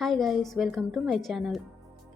Hi guys welcome to my channel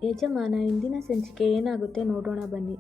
ಯಜಮಾನ, ಇಂದಿನ ಸಂಚಿಕೆ ಏನಾಗುತ್ತೆ ನೋಡೋಣ ಬನ್ನಿ.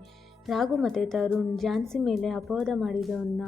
ರಾಘು ಮತ್ತು ತರುಣ್ ಜಾನ್ಸಿ ಮೇಲೆ ಅಪವಾದ ಮಾಡಿದವನ್ನ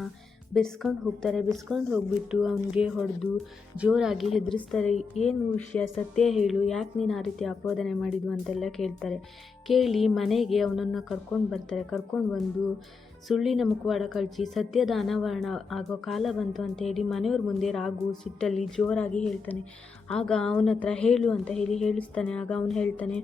ಬಿರ್ಸ್ಕೊಂಡು ಹೋಗ್ತಾರೆ. ಬಿರ್ಸ್ಕೊಂಡು ಹೋಗ್ಬಿಟ್ಟು ಅವನಿಗೆ ಹೊಡೆದು ಜೋರಾಗಿ ಹೆದರಿಸ್ತಾರೆ. ಏನು ವಿಷಯ? ಸತ್ಯ ಹೇಳು. ಯಾಕೆ ನೀನು ಆ ರೀತಿ ಅಪವಾದನೆ ಮಾಡಿದ್ವು ಅಂತೆಲ್ಲ ಕೇಳ್ತಾರೆ. ಕೇಳಿ ಮನೆಗೆ ಅವನನ್ನು ಕರ್ಕೊಂಡು ಬರ್ತಾರೆ. ಕರ್ಕೊಂಡು ಬಂದು ಸುಳ್ಳಿನ ಮುಖವಾಡ ಕಳಚಿ ಸತ್ಯದ ಅನಾವರಣ ಆಗೋ ಕಾಲ ಬಂತು ಅಂತ ಹೇಳಿ ಮನೆಯವ್ರ ಮುಂದೆ ರಾಗು ಸಿಟ್ಟಲ್ಲಿ ಜೋರಾಗಿ ಹೇಳ್ತಾನೆ. ಆಗ ಅವನ ಹತ್ರ ಹೇಳು ಅಂತ ಹೇಳಿ ಹೇಳಿಸ್ತಾನೆ. ಆಗ ಅವನು ಹೇಳ್ತಾನೆ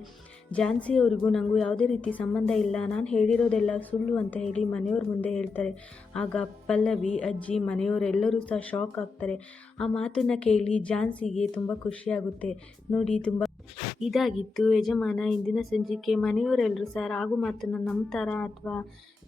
ಝಾನ್ಸಿ ಅವ್ರಿಗೂ ನನಗೂ ಯಾವುದೇ ರೀತಿ ಸಂಬಂಧ ಇಲ್ಲ. ನಾನು ಹೇಳಿರೋದೆಲ್ಲ ಸುಳ್ಳು ಅಂತ ಹೇಳಿ ಮನೆಯವ್ರ ಮುಂದೆ ಹೇಳ್ತಾರೆ. ಆಗ ಪಲ್ಲವಿ, ಅಜ್ಜಿ, ಮನೆಯವರೆಲ್ಲರೂ ಸಹ ಶಾಕ್ ಆಗ್ತಾರೆ. ಆ ಮಾತನ್ನು ಕೇಳಿ ಝಾನ್ಸಿಗೆ ತುಂಬ ಖುಷಿಯಾಗುತ್ತೆ. ನೋಡಿ ತುಂಬ ಇದಾಗಿತ್ತು. ಯಜಮಾನ, ಇಂದಿನ ಸಂಚಿಕೆ, ಮನೆಯವರೆಲ್ಲರೂ ಸಹ ರಾಘು ಮಾತನ್ನು ನಂಬ್ತಾರಾ ಅಥವಾ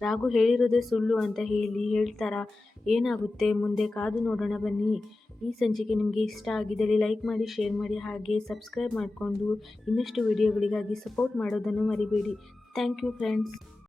ರಾಘು ಹೇಳಿರೋದೇ ಸುಳ್ಳು ಅಂತ ಹೇಳಿ ಹೇಳ್ತಾರಾ. ಏನಾಗುತ್ತೆ? ಮುಂದೆ ಕಾದು ನೋಡೋಣ ಬನ್ನಿ. ಈ ಸಂಚಿಕೆ ನಿಮಗೆ ಇಷ್ಟ ಆಗಿದ್ದಲ್ಲಿ ಲೈಕ್ ಮಾಡಿ, ಶೇರ್ ಮಾಡಿ, ಹಾಗೆ ಸಬ್ಸ್ಕ್ರೈಬ್ ಮಾಡಿಕೊಂಡು ಇನ್ನಷ್ಟು ವಿಡಿಯೋಗಳಿಗಾಗಿ ಸಪೋರ್ಟ್ ಮಾಡೋದನ್ನು ಮರಿಬೇಡಿ. Thank you friends.